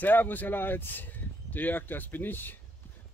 Servus ihr der Jörg, das bin ich.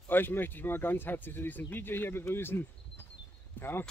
Euch möchte ich mal ganz herzlich zu diesem Video hier begrüßen. Ja,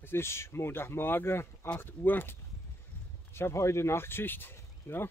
es ist Montagmorgen, 8 Uhr. Ich habe heute Nachtschicht. Ja,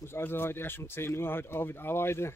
muss also heute erst um 10 Uhr heute Abend arbeiten.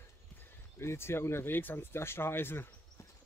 Bin jetzt hier unterwegs ans Dasterheiße,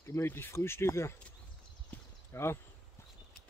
gemütlich frühstücke. Ja,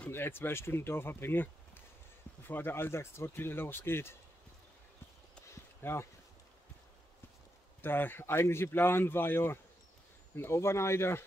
und er zwei Stunden da verbringe, bevor der Alltagstrott wieder losgeht. Ja, der eigentliche Plan war ja ein Overnighter.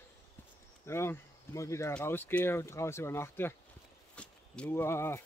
Ja, mal wieder rausgehe und draußen übernachte. Nur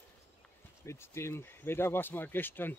mit dem Wetter, was wir gestern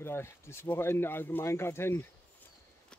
oder das Wochenende allgemein hatten,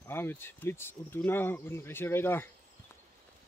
ja, mit Blitz und Donner und Rechewetter,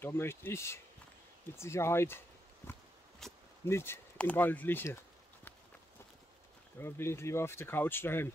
da möchte ich mit Sicherheit nicht im Wald liegen. Da bin ich lieber auf der Couch daheim.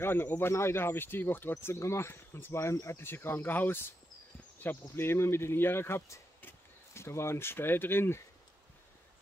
Ja, eine Overnighter habe ich die Woche trotzdem gemacht. Und zwar im örtlichen Krankenhaus. Ich habe Probleme mit den Nieren gehabt. Da war ein Stell drin.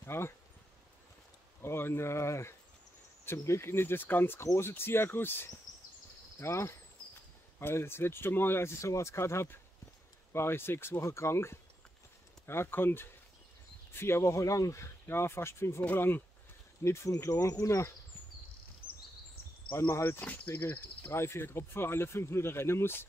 Ja. Und äh, zum Glück nicht das ganz große Zirkus. Ja. Weil das letzte Mal, als ich sowas gehabt habe, war ich sechs Wochen krank. Ja, konnte vier Wochen lang, ja fast fünf Wochen lang nicht vom Klo runter weil man halt wegen drei, vier Tropfen alle fünf Minuten rennen muss.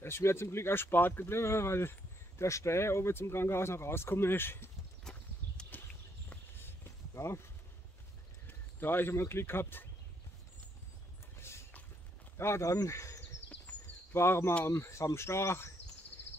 Das ist mir zum Glück erspart geblieben, weil der Steuer oben zum Krankenhaus noch rausgekommen ist. Ja, da habe ich immer Glück gehabt. Ja, dann waren wir am Samstag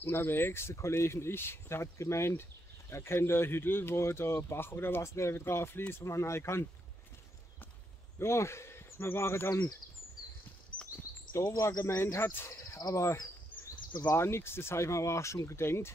unterwegs, der Kollege und ich. Der hat gemeint, er kennt der Hüttel, wo der Bach oder was der drauf fließt, wo man rein kann. Ja, wir waren dann da, wo er gemeint hat, aber da war nichts, das habe ich mir aber auch schon gedenkt.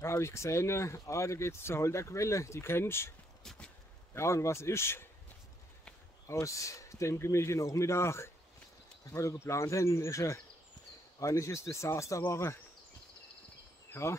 Da habe ich gesehen, ah, da geht es zur Holderquelle, die kennst Ja, und was ist? Aus dem gemächlichen Nachmittag, was wir da geplant haben, ist ein eigentliches Desaster. Ja.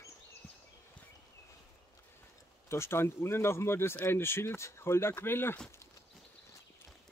Da stand unten noch mal das eine Schild Holderquelle.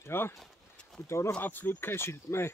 Ja, und da noch absolut kein Schild mehr.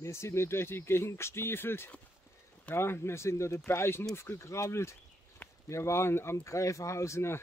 Wir sind nicht durch die Gegend gestiefelt. Ja, wir sind da den Berg aufgekrabbelt. Wir waren am Greiferhaus in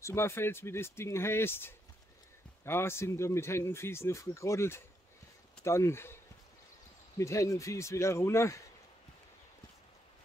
Sommerfels, wie das Ding heißt. Ja, sind da mit Händen Fies aufgekrottelt. Dann mit Händen Fies wieder runter.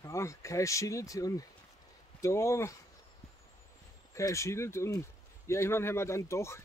Ja, kein Schild und da kein Schild und irgendwann haben wir dann doch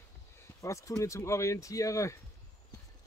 was gefunden zum Orientieren.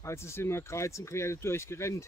Also sind wir kreuz und quer durchgerannt.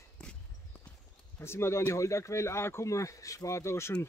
Dann sind wir da an die Holderquelle angekommen. Ich war da schon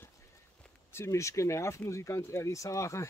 ziemlich genervt, muss ich ganz ehrlich sagen.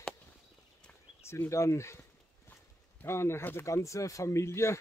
Sind dann, ja, dann hat die ganze Familie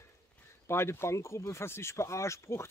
beide Bankgruppe für sich beansprucht.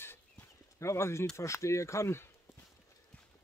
Ja, was ich nicht verstehen kann.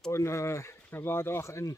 Und äh, da war doch ein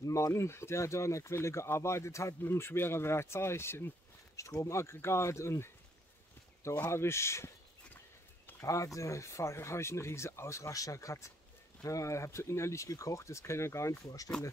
Mann, der da an der Quelle gearbeitet hat mit einem schweren Werkzeug. Stromaggregat und da habe ich, ja, habe ich einen riesen Ausraster gehabt. Ja, ich habe so innerlich gekocht, das kann ich mir gar nicht vorstellen.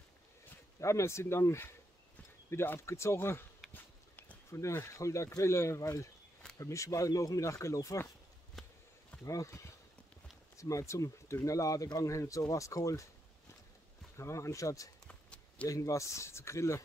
Ja, wir sind dann wieder abgezogen von der Holderquelle, weil für mich war noch Mittag gelaufen. Ja, sind wir zum Dönerladen gegangen, haben sowas geholt. Ja, anstatt irgendwas zu grillen.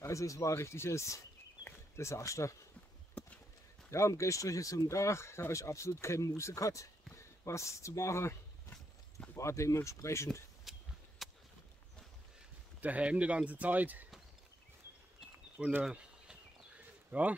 Also es war ein richtiges Desaster. Ja, am gestrigen Sonntag da habe ich absolut keine Muße gehabt, was zu machen. War dementsprechend daheim die ganze Zeit. Und äh, ja,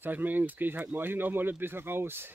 sag ich mir, jetzt gehe ich halt mal hier noch mal ein bisschen raus.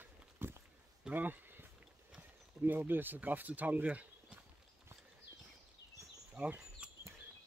Ja, um noch ein bisschen Kraft zu tanken. Ja,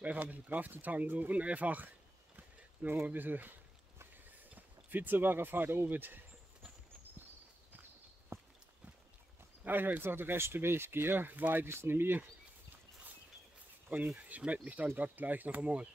einfach ein bisschen Kraft zu tanken und einfach noch ein bisschen fit zu machen, fahrt oben. Ja, ich werde jetzt noch den Rest Weg gehen, weit ist nicht mehr. Und ich melde mich dann dort gleich noch einmal.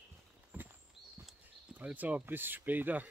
Also bis später.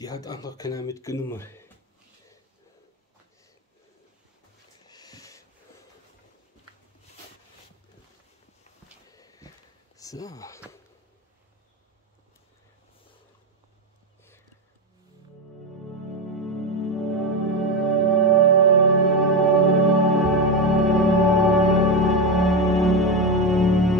Die hat einfach keiner mitgenommen.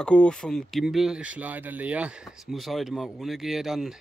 Akku vom Gimbal ist leider leer. Es muss heute mal ohne gehen. Dann,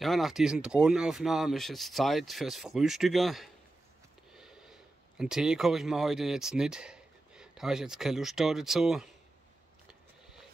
ja, nach diesen Drohnenaufnahmen ist es Zeit fürs Frühstücken. Einen Tee koche ich mir heute jetzt nicht. Da habe ich jetzt keine Lust dazu.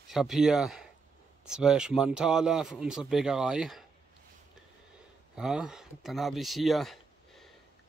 Ich habe hier zwei Schmantaler für unsere Bäckerei. Ja, dann habe ich hier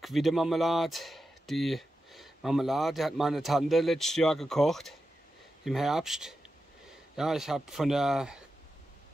Quittemarmelade. Die Marmelade hat meine Tante letztes Jahr gekocht im Herbst. Ja, ich habe von der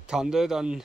Tante dann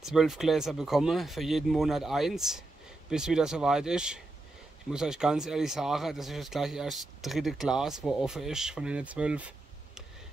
zwölf Gläser bekommen, für jeden Monat eins, bis wieder soweit ist. Ich muss euch ganz ehrlich sagen, das ist jetzt gleich erst das dritte Glas, wo offen ist von den zwölf.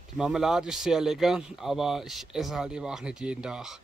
Die Marmelade ist sehr lecker, aber ich esse halt eben auch nicht jeden Tag.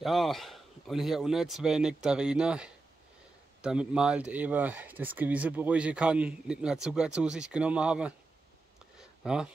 Ja, und hier unten zwei Nektarine, damit man halt eben das Gewisse beruhigen kann, nicht nur Zucker zu sich genommen habe. Ja.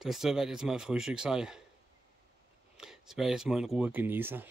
Das wird jetzt mal Frühstück sein. Das werde ich jetzt mal in Ruhe genießen.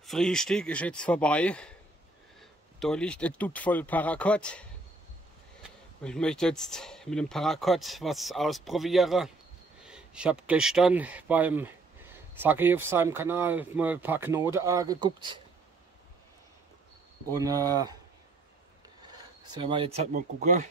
Frühstück ist jetzt vorbei. Da liegt ein Dutt voll Parakott. Ich möchte jetzt mit dem Parakott was ausprobieren. Ich habe gestern beim Saki auf seinem Kanal mal ein paar Knoten angeguckt. Und äh, das werden wir jetzt halt mal gucken,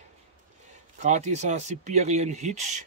Gerade dieser Sibirien Hitch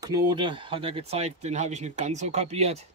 Knote hat er gezeigt, den habe ich nicht ganz so kapiert.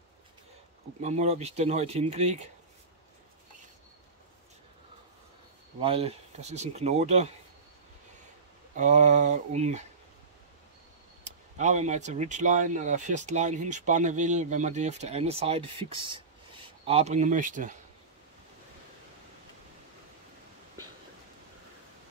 Gucken wir mal, ob ich den heute hinkriege. Weil das ist ein Knote, äh, um ja, wenn man jetzt eine Ridgeline oder Firstline hinspannen will, wenn man die auf der einen Seite fix anbringen möchte.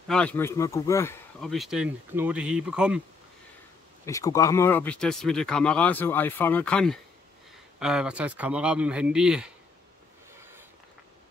Ja, ich möchte mal gucken, ob ich den Knoten hier bekomme. Ich gucke auch mal, ob ich das mit der Kamera so einfangen kann. Äh, was heißt Kamera mit dem Handy?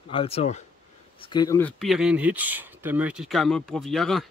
Also, es geht um das Birin Hitch. Den möchte ich gerne mal probieren.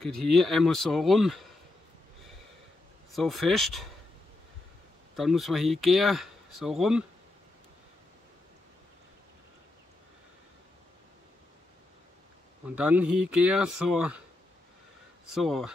Geht hier einmal so rum, so fest. Dann muss man hier gehen, so rum. Und dann hier gehen, so, so.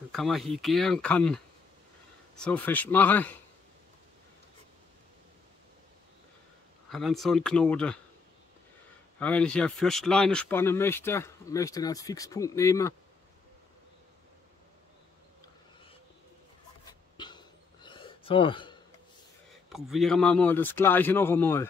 Dann kann man hier gehen, kann so festmachen. hat dann so einen Knoten. Ja, wenn ich hier Fürstleine spannen möchte, möchte ihn als Fixpunkt nehmen. So, probieren wir mal das gleiche noch einmal.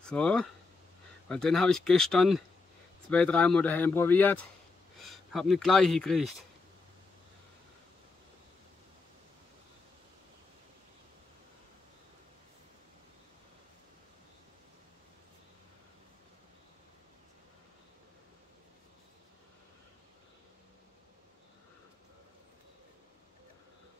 So, weil den habe ich gestern zwei, dreimal daheim probiert, habe nicht gleich gekriegt.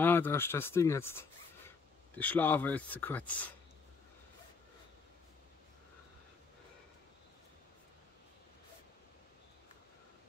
Ah, da ist das Ding jetzt. Die Schlafe ist zu kurz.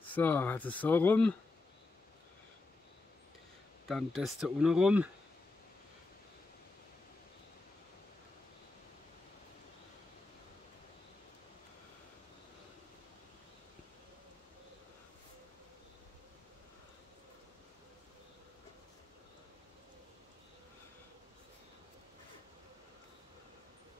So, also so rum. Dann das da unten rum.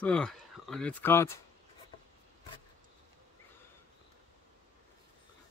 So, und jetzt gerade.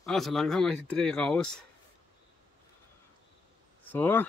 Also langsam mache ich die Dreh raus. So.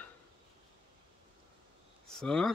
So.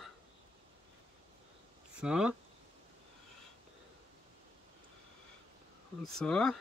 So. Und so.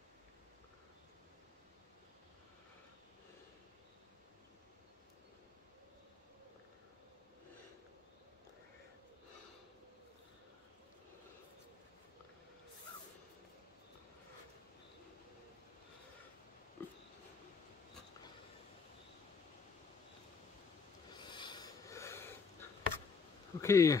Okay.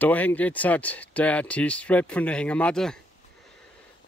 Da hängt jetzt halt der T-Strap von der Hängematte.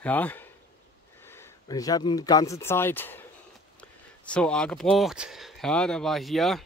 Ja. Und ich habe die ganze Zeit so angebracht. Ja, da war hier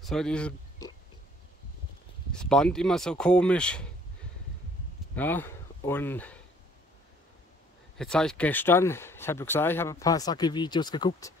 so dieses Band immer so komisch. Ja, und jetzt habe ich gestern, ich habe gesagt, ich habe ein paar Sacke Videos geguckt.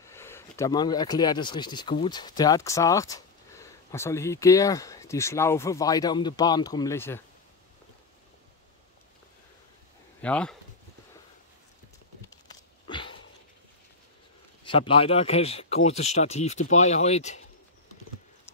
Der Mann erklärt es richtig gut. Der hat gesagt, man soll hier gehen, die Schlaufe weiter um den Baum drum legen. Ja. Ich habe leider kein großes Stativ dabei heute.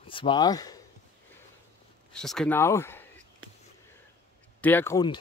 Und zwar ist das genau der Grund.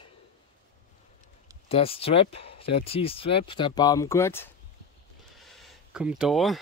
Der Strap, der T-Strap, der Baumgurt kommt da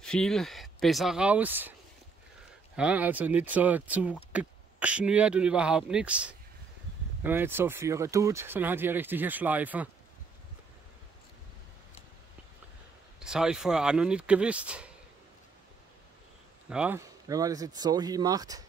viel besser raus. Ja, also nicht so zugeschnürt und überhaupt nichts. wenn man jetzt so führen tut, sondern hat hier richtige Schleife. Das habe ich vorher auch noch nicht gewusst. Ja, wenn man das jetzt so hier macht,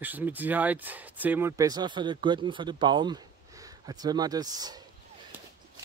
ist es mit Sicherheit zehnmal besser für den Gurten, für den Baum, als wenn man das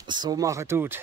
so machen tut.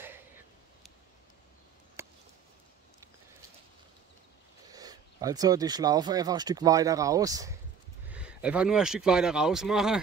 Also die Schlaufe einfach ein Stück weiter raus. Einfach nur ein Stück weiter raus machen.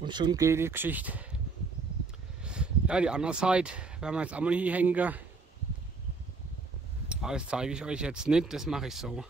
Und schon geht die Geschichte. Ja, die andere Seite werden wir jetzt einmal hier hängen. Aber das zeige ich euch jetzt nicht, das mache ich so.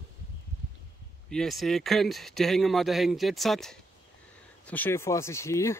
Wie ihr sehen könnt, die Hängematte hängt jetzt hat. So schön vor sich hier.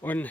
Und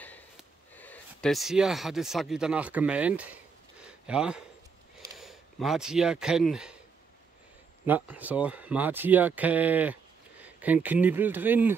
das hier hat das Sacki danach gemäht. Ja, man hat hier kein, na, so, man hat hier kein, kein Knibbel drin.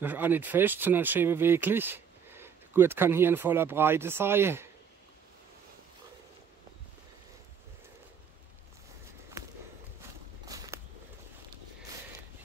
Das ist auch nicht fest, sondern schön beweglich. Gut kann hier in voller Breite sein.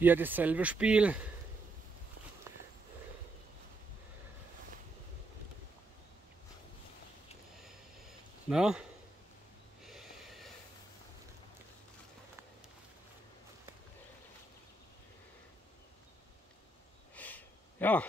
Hier dasselbe Spiel. Na? Ja.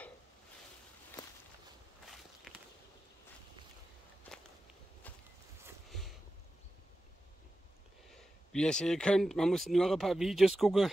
Wie ihr sehen könnt, man muss nur ein paar Videos gucken,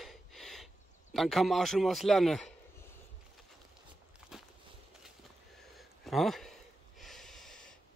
dann kann man auch schon was lernen. Ja.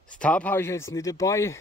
Das Tab habe ich jetzt nicht dabei.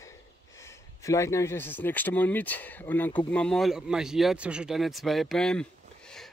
Vielleicht nehme ich das das nächste Mal mit und dann gucken wir mal, ob man hier zwischen den zwei Bäumen,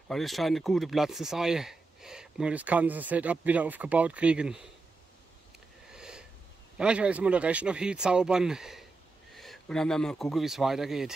weil es scheint ein guter Platz zu sein, mal das ganze Setup wieder aufgebaut kriegen. Ja, ich werde jetzt mal den Rest noch hier zaubern und dann werden wir gucken, wie es weitergeht.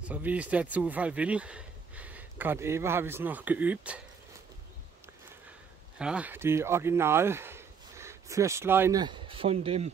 So wie es der Zufall will. Gerade eben habe ich es noch geübt. Ja, die Original Fürstleine von dem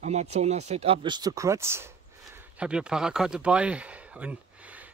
Amazonas Setup ist zu kurz. Ich habe hier Paracord dabei und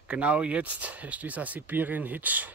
genau jetzt ist dieser Sibirien Hitch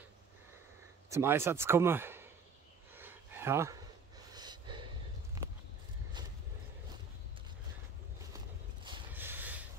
zum Einsatz gekommen. Ja.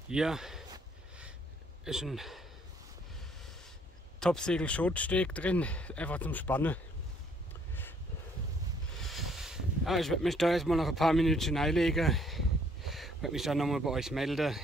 Hier ist ein Topsegel Schotsteg drin, einfach zum Spannen. Ja, ich werde mich da jetzt mal noch ein paar Minuten einlegen. Werde mich dann nochmal bei euch melden.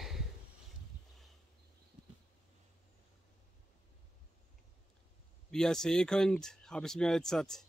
Wie ihr sehen könnt, habe ich mir jetzt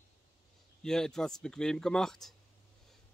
hier etwas bequem gemacht.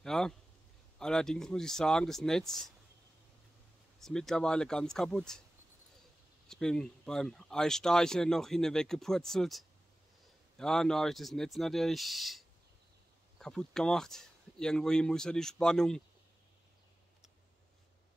Ja, allerdings muss ich sagen, das Netz ist mittlerweile ganz kaputt. Ich bin beim Eistarche noch hinweg gepurzelt. Ja, da habe ich das Netz natürlich kaputt gemacht. Irgendwohin muss ja die Spannung.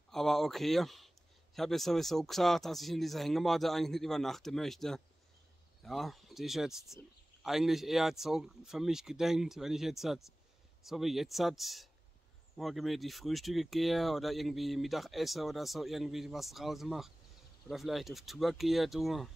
Aber okay. Ich habe jetzt sowieso gesagt, dass ich in dieser Hängematte eigentlich nicht übernachten möchte. Ja, die ist jetzt eigentlich eher so für mich gedenkt, wenn ich jetzt so wie jetzt hat, mal gemütlich Frühstücke gehe oder irgendwie Mittagessen oder so irgendwie was draußen mache oder vielleicht auf Tour gehe, du.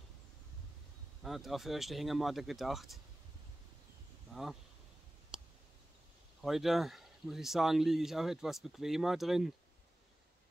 Ja, dafür ist die Hängematte gedacht. Ja. Heute muss ich sagen, liege ich auch etwas bequemer drin.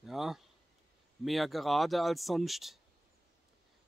Ja, mehr gerade als sonst.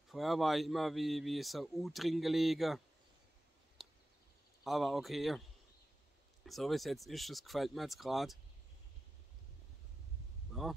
Vorher war ich immer wie, wie so U drin gelegen. Aber okay, so wie es jetzt ist, das gefällt mir jetzt gerade. Ja.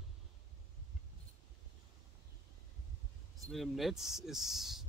Das mit dem Netz ist,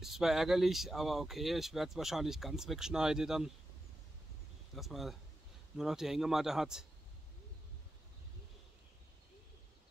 ist zwar ärgerlich, aber okay, ich werde es wahrscheinlich ganz wegschneiden dann, dass man nur noch die Hängematte hat.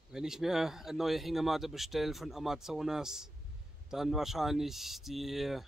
Wenn ich mir eine neue Hängematte bestelle von Amazonas, dann wahrscheinlich die,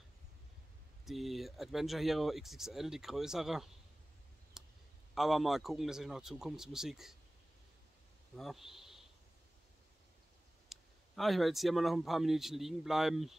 die Adventure Hero XXL, die größere. Aber mal gucken, das ist noch Zukunftsmusik. Ja. Ja, ich werde jetzt hier mal noch ein paar Minuten liegen bleiben.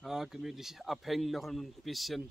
Ja, gemütlich abhängen noch ein bisschen.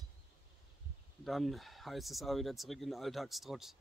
Dann heißt es auch wieder zurück in den Alltagstrott.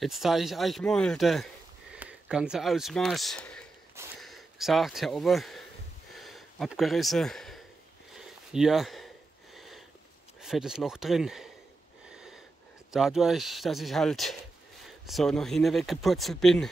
Jetzt zeige ich euch mal das ganze Ausmaß. Gesagt, hier oben abgerissen. Hier fettes Loch drin. Dadurch, dass ich halt so noch hinweggepurzelt bin,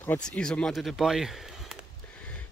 trotz Isomatte dabei.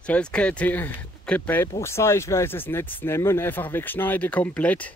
So jetzt kein, kein Beibruch sein, ich werde das Netz nehmen und einfach wegschneiden komplett.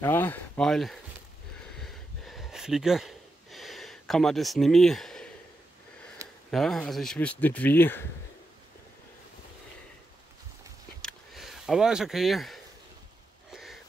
Ja, weil fliegen kann man das nicht mehr. Ja, also ich wüsste nicht wie. Aber ist okay.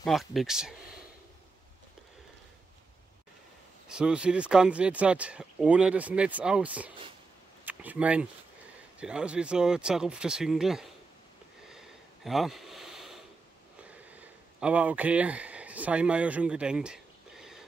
Macht nichts. So sieht das Ganze jetzt halt ohne das Netz aus. Ich meine, sieht aus wie so zerrupftes Hinkel. Ja. Aber okay, das habe ich mir ja schon gedenkt,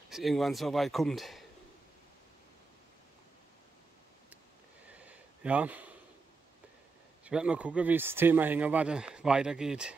dass irgendwann so weit kommt. Ja. Ich werde mal gucken, wie das Thema Hängerwatte weitergeht.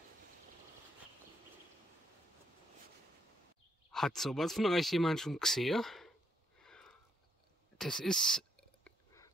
Hat sowas von euch jemand schon gesehen? Das ist,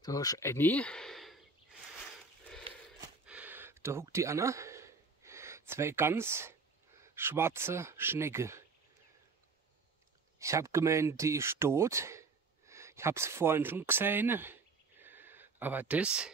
da ist Annie. Da huckt die Anna. Zwei ganz schwarze Schnecke. Ich habe gemeint, die ist tot. Ich habe es vorhin schon gesehen. Aber das,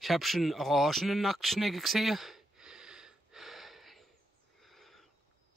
ich habe schon orangene Nacktschnecke gesehen.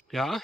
Ja,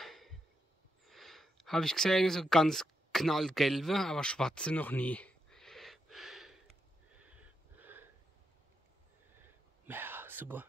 habe ich gesehen, so ganz knallgelbe, aber schwarze noch nie. Ja, super.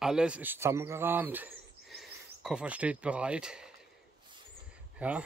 Alles ist zusammengerahmt. Koffer steht bereit. Ja.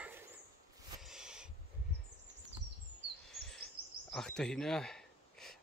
Ach, dahinter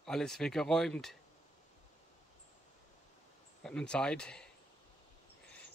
alles weggeräumt. Hat nun Zeit,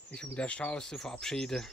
sich um das Haus zu verabschieden.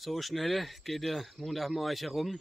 So schnell geht der Montagmorgen herum.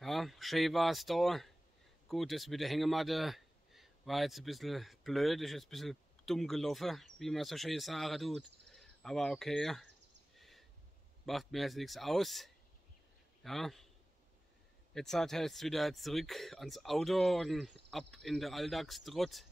Ja, schön war es da. Gut, das mit der Hängematte war jetzt ein bisschen blöd, ist jetzt ein bisschen dumm gelaufen, wie man so schön sagen tut. Aber okay, macht mir jetzt nichts aus. Ja, jetzt hat er jetzt wieder zurück ans Auto und ab in der Alltagstrott.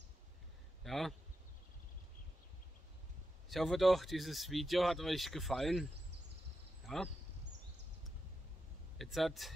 Ja, ich hoffe doch, dieses Video hat euch gefallen. Ja. Jetzt hat,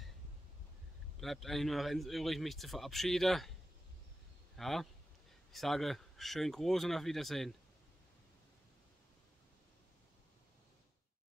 bleibt eigentlich nur noch eins übrig, mich zu verabschieden. Ja. Ich sage schön groß und auf Wiedersehen.